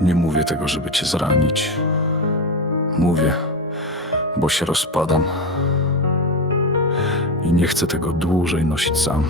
Nie mówię tego, żeby cię zranić. Mówię, bo się rozpadam. I nie chcę tego dłużej nosić sam.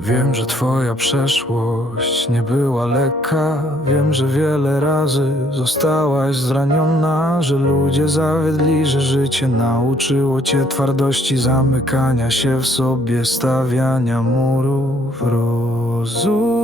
Wiem, że twoja przeszłość nie była lekka. Wiem, że wiele razy zostałaś zraniona, że ludzie zawiedli, że życie nauczyło cię twardości, zamykania się w sobie, stawiania murów. Rozumiem to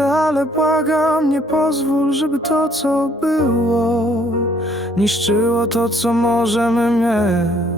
ale błagam, nie pozwól, żeby to, co było, niszczyło to, co możemy mieć.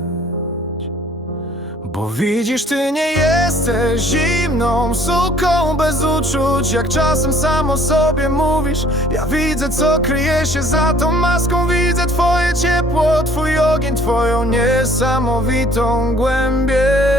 Bo widzisz, ty nie jesteś zimną suką bez uczuć. Jak czasem sam o sobie mówisz Ja widzę, co kryje się za tą maską. Widzę twoje ciepło, twój ogień Twoją niesamowitą głębię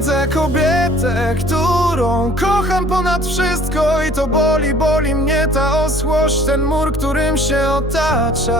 Widzę kobietę, którą kocham ponad wszystko I to boli, boli mnie ta osłość Ten mur, którym się otaczasz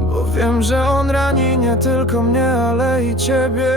bo wiem, że on rani nie tylko mnie, ale i ciebie.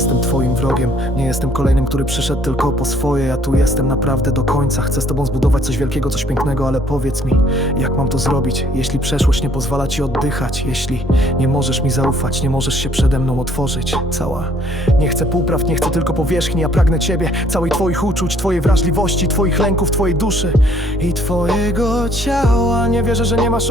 Jestem twoim wrogiem, nie jestem kolejnym, który przyszedł tylko po swoje. Ja tu jestem naprawdę do końca. Chcę z tobą zbudować coś wielkiego, coś pięknego Ale powiedz mi, jak mam to zrobić? Jeśli przeszłość nie pozwala ci oddychać Jeśli nie możesz mi zaufać, nie możesz się przede mną otworzyć. Cała. Nie chcę półpraw, nie chcę tylko powierzchni. Ja pragnę ciebie, całej twoich uczuć Twojej wrażliwości, twoich lęków, twojej duszy I twojego ciała. Nie wierzę, że nie masz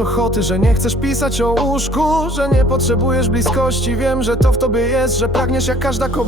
ochoty, że nie chcesz pisać o łóżku Że nie potrzebujesz bliskości. Wiem, że to w tobie jest, że pragniesz jak każda kobieta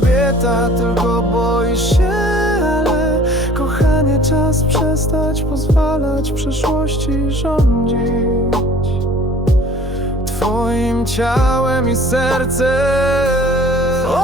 Tylko boisz się, ale kochanie czas przestać pozwalać przeszłości rządzić. Twoim ciałem i sercem.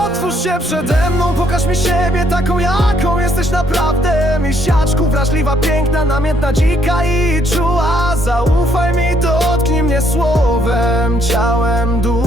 Otwórz się przede mną, pokaż mi siebie taką jaką jesteś naprawdę. Misiaczku, wrażliwa, piękna, namiętna, dzika i czuła. Zaufaj mi, dotknij mnie słowem, ciałem, duszą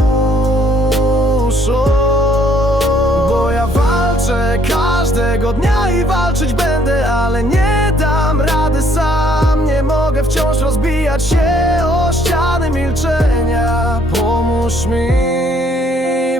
dnia i walczyć będę Ale nie dam rady sam, nie mogę wciąż rozbijać się o ściany milczenia. Pomóż mi,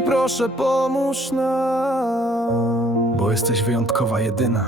proszę pomóż nam. Bo jesteś wyjątkowa jedyna.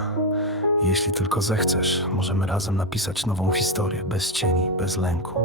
Jeśli tylko zechcesz, możemy razem napisać nową historię Bez cieni, bez lęku.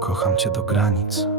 Kocham cię do granic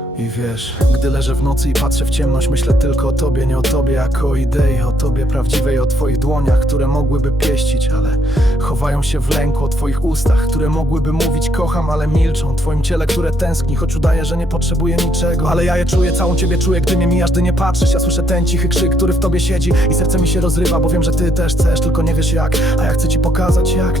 I wiesz, gdy leżę w nocy i patrzę w ciemność Myślę tylko o tobie, nie o tobie jako o idei O tobie prawdziwej, o twoich dłoniach, które mogłyby pieścić Ale chowają się w lęku, o twoich ustach, które mogłyby mówić kocham, ale milczą Twoim ciele, które tęskni, choć udaje, że nie potrzebuje niczego. Ale ja je czuję, całą ciebie czuję, gdy mnie mijasz, gdy nie patrzysz. Ja słyszę ten cichy krzyk, który w tobie siedzi I serce mi się rozrywa, bo wiem, że ty też chcesz, tylko nie wiesz jak. A ja chcę ci pokazać jak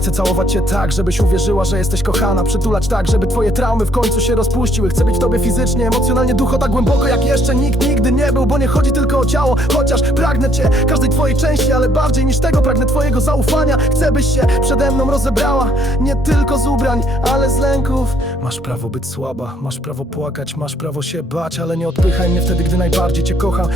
Chcę całować cię tak, żebyś uwierzyła, że jesteś kochana. Przytulać tak, żeby twoje traumy w końcu się rozpuściły. Chcę być w tobie fizycznie, emocjonalnie, ducho tak głęboko jak jeszcze nikt nigdy nie był Bo nie chodzi tylko o ciało, chociaż pragnę cię Każdej twojej części, ale bardziej niż tego pragnę twojego zaufania. Chcę byś się przede mną rozebrała Nie tylko z ubrań, ale z lęków. Masz prawo być słaba, masz prawo płakać, masz prawo się bać Ale nie odpychaj mnie wtedy, gdy najbardziej cię kocham.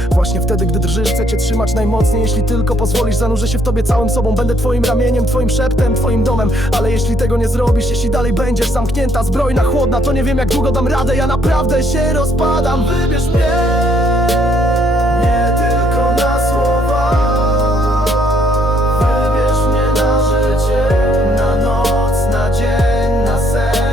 Właśnie wtedy, gdy drżysz, chcę cię trzymać najmocniej. Jeśli tylko pozwolisz, zanurzę się w tobie całym sobą. Będę twoim ramieniem, twoim szeptem, twoim domem. Ale jeśli tego nie zrobisz, jeśli dalej będziesz zamknięta, zbrojna, chłodna To nie wiem jak długo dam radę, ja naprawdę się rozpadam. Wybierz mnie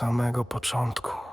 samego początku